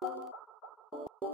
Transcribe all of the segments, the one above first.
Thank you.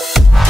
Bye.